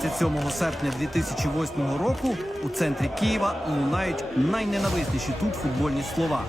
27 серпня 2008 року у центрі Києва лунають найненависніші тут футбольні слова: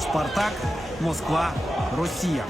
Спартак, Москва, Росія.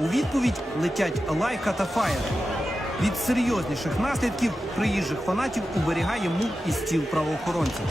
У відповідь летять лайка та фаєр. Від серйозніших наслідків приїжджих фанатів уберігає мук і стіл правоохоронців.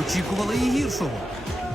Очікували і гіршого.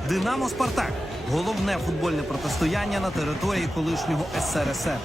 Динамо Спартак головне футбольне протистояння на території колишнього СРСР.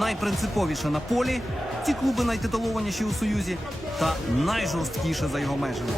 Найпринциповіше на полі ці клуби найтитулованіші у Союзі, та найжорсткіше за його межами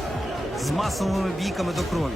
з масовими бійками до крові.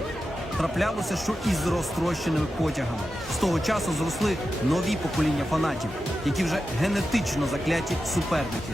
Траплялося, що із розтрощеними потягами. З того часу зросли нові покоління фанатів, які вже генетично закляті суперники.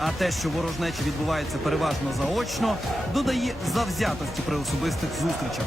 А те, що ворожнеча відбувається переважно заочно, додає завзятості при особистих зустрічах.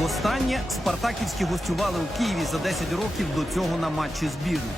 Востаннє спартаківські гостювали у Києві за 10 років до цього на матчі збірних.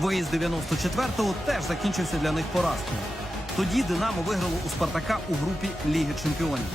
Виїзд 94-го теж закінчився для них поразкою. Тоді Динамо виграло у Спартака у групі Ліги Чемпіонів.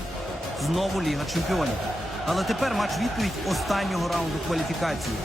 Знову Ліга Чемпіонів. Але тепер матч відповідь останнього раунду кваліфікації.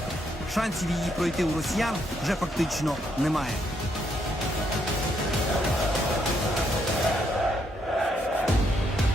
Шансів її пройти у росіян вже фактично немає.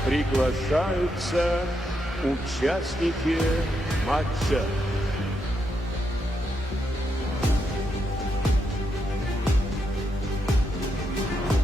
Приглашаются участники матча.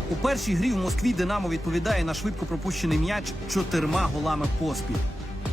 У першій грі в Москві Динамо відповідає на швидко пропущений м'яч чотирма голами поспіль.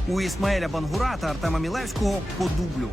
У Ісмаеля Бангура та Артема Мілевського по дублю.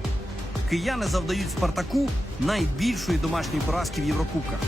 Кияни завдають Спартаку найбільшої домашньої поразки в Єврокубках.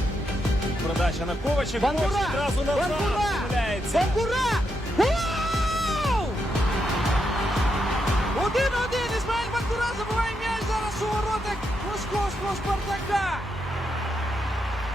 Передача на Ковача. Бандура! Ковач Одразу Один-один! Ісмаїль Бандура забиває м'яч зараз у воротах московського Спартака.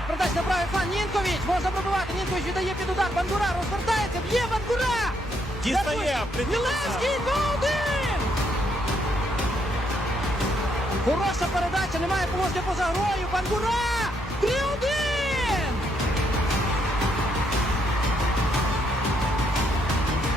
Передача на правий фланг. Нінкович. Можна пробивати. Нінкович віддає під удар. Бандура розвертається. Б'є Бандура! Дістає. Мілевський 2-1! Хороша передача, немає положення поза грою. Бандура!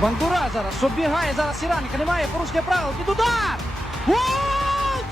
Бандура зараз оббігає зараз Сіраника, немає порушення правил. Під удар! Гол!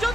4-1!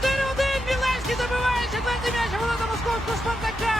Білецький забиває четвертий м'яч ворота московського Спартака!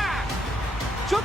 4-1!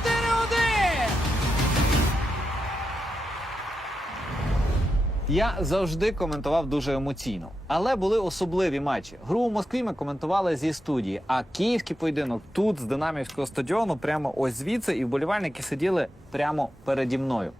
Я завжди коментував дуже емоційно, але були особливі матчі. Гру у Москві ми коментували зі студії, а київський поєдинок тут з динамівського стадіону, прямо ось звідси, і вболівальники сиділи прямо переді мною.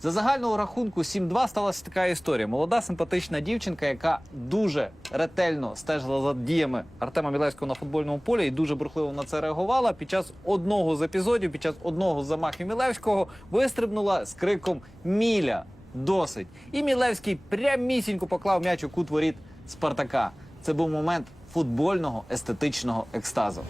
За загального рахунку 7-2 сталася така історія. Молода симпатична дівчинка, яка дуже ретельно стежила за діями Артема Мілевського на футбольному полі і дуже бурхливо на це реагувала. Під час одного з епізодів, під час одного з замахів Мілевського, вистрибнула з криком Міля. Досить. І Мілевський прямісінько поклав м'яч у кут воріт Спартака. Це був момент футбольного естетичного екстазу.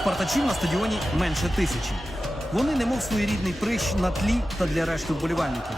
Спартачів на стадіоні менше тисячі. Вони немов своєрідний прищ на тлі та для решти вболівальників.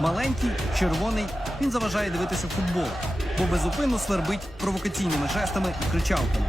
Маленький, червоний, він заважає дивитися футбол, бо безупинно свербить провокаційними жестами і кричалками.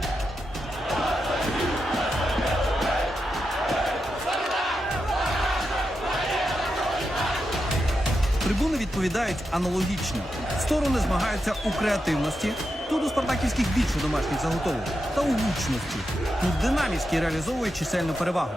Відповідають аналогічно. Сторони змагаються у креативності. Тут у спартаківських більше домашніх заготовок та у гучності. Тут динамівський реалізовує чисельну перевагу.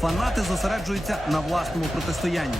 Фанати зосереджуються на власному протистоянні.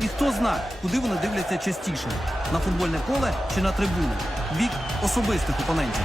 І хто зна, куди вони дивляться частіше на футбольне поле чи на трибуни, в бік особистих опонентів.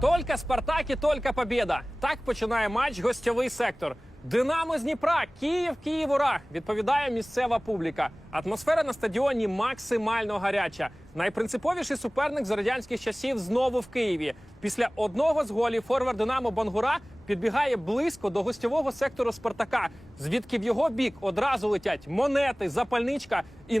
Тільки Спартак і тільки побєда. Так починає матч гостьовий сектор. Динамо з Дніпра, Київ, Київ, ура! Відповідає місцева публіка. Атмосфера на стадіоні максимально гаряча. Найпринциповіший суперник з радянських часів знову в Києві. Після одного з голів форвард Динамо Бангура підбігає близько до гостьового сектору Спартака, звідки в його бік одразу летять монети, запальничка і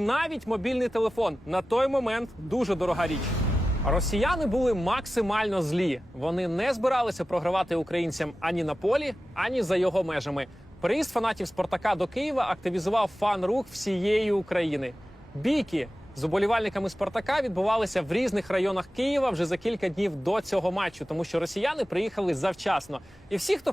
навіть мобільний телефон. На той момент дуже дорога річ. Росіяни були максимально злі. Вони не збиралися програвати українцям ані на полі, ані за його межами. Приїзд фанатів Спартака до Києва активізував фан-рух всієї України. Бійки з уболівальниками Спартака відбувалися в різних районах Києва вже за кілька днів до цього матчу, тому що росіяни приїхали завчасно. І всі, хто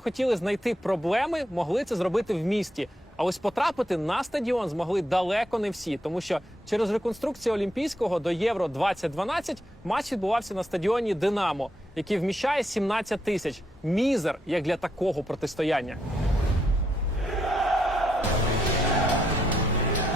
хотіли знайти проблеми, могли це зробити в місті. А ось потрапити на стадіон змогли далеко не всі, тому що через реконструкцію Олімпійського до Євро 2012 матч відбувався на стадіоні Динамо, який вміщає 17 тисяч. Мізер як для такого протистояння.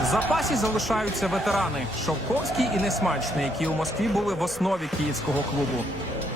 В запасі залишаються ветерани Шовковський і Несмачний, які у Москві були в основі київського клубу.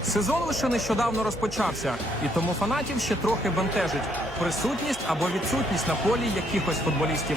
Сезон лише нещодавно розпочався, і тому фанатів ще трохи бентежить присутність або відсутність на полі якихось футболістів.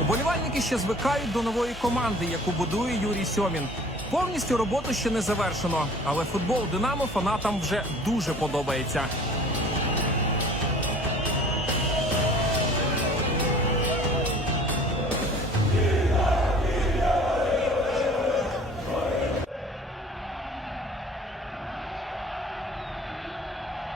Уболівальники ще звикають до нової команди, яку будує Юрій Сьомін. Повністю роботу ще не завершено, але футбол Динамо фанатам вже дуже подобається.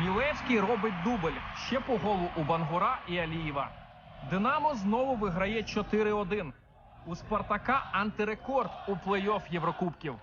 Мілевський робить дубль ще по голу у Бангура і Алієва. Динамо знову виграє 4-1. У Спартака антирекорд у плей-офф Єврокубків.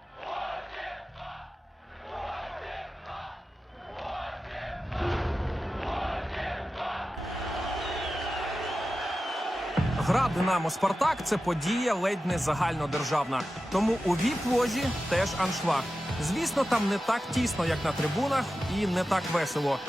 Гра Динамо Спартак це подія ледь не загальнодержавна. Тому у віп-ложі теж аншлаг. Звісно, там не так тісно, як на трибунах, і не так весело.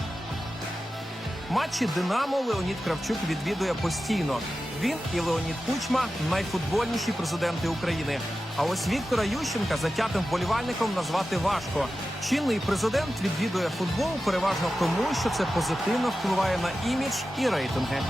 Матчі Динамо Леонід Кравчук відвідує постійно. Він і Леонід Кучма найфутбольніші президенти України. А ось Віктора Ющенка затятим вболівальником назвати важко. Чинний президент відвідує футбол переважно тому, що це позитивно впливає на імідж і рейтинги.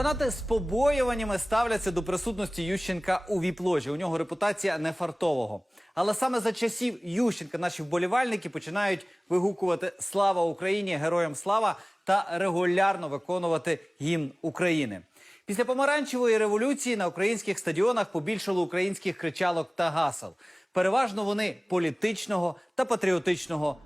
Фанати з побоюваннями ставляться до присутності Ющенка у віп-ложі. У нього репутація нефартового. Але саме за часів Ющенка наші вболівальники починають вигукувати Слава Україні! Героям слава та регулярно виконувати гімн України. Після помаранчевої революції на українських стадіонах побільшало українських кричалок та гасел. Переважно вони політичного та патріотичного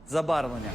забарвлення.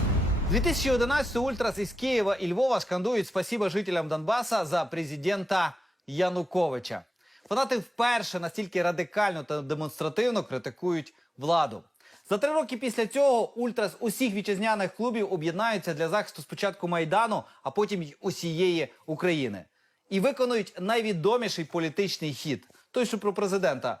2011 ультрас із Києва і Львова скандують спасіба жителям Донбаса за президента Януковича. Фанати вперше настільки радикально та демонстративно критикують владу. За три роки після цього ультрас усіх вітчизняних клубів об'єднаються для захисту спочатку майдану, а потім й усієї України. І виконують найвідоміший політичний хід той, що про президента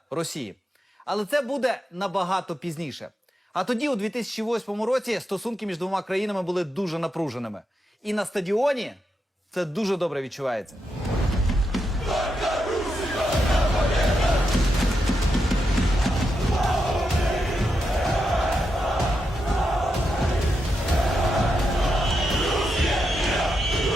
Росії. Але це буде набагато пізніше. А тоді, у 2008 році, стосунки між двома країнами були дуже напруженими. І на стадіоні це дуже добре відчувається.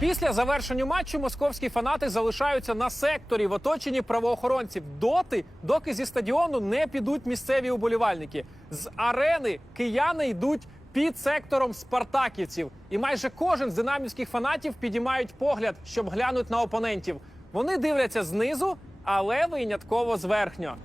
Після завершення матчу московські фанати залишаються на секторі в оточенні правоохоронців доти, доки зі стадіону не підуть місцеві уболівальники. З арени кияни йдуть під сектором спартаківців, і майже кожен з динамівських фанатів підіймають погляд, щоб глянути на опонентів. Вони дивляться знизу, але винятково зверхньо.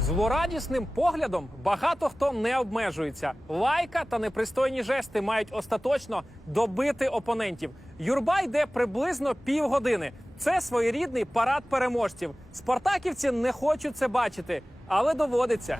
Злорадісним поглядом багато хто не обмежується. Лайка та непристойні жести мають остаточно добити опонентів. Юрба йде приблизно півгодини. Це своєрідний парад переможців. Спартаківці не хочуть це бачити, але доводиться.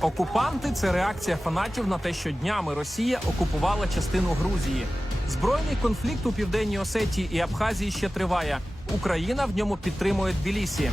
Окупанти це реакція фанатів на те, що днями Росія окупувала частину Грузії. Збройний конфлікт у південній Осетії і Абхазії ще триває. Україна в ньому підтримує Тбілісі.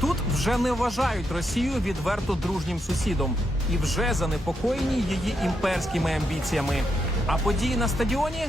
Тут вже не вважають Росію відверто дружнім сусідом і вже занепокоєні її імперськими амбіціями. А події на стадіоні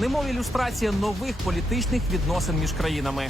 немов ілюстрація нових політичних відносин між країнами.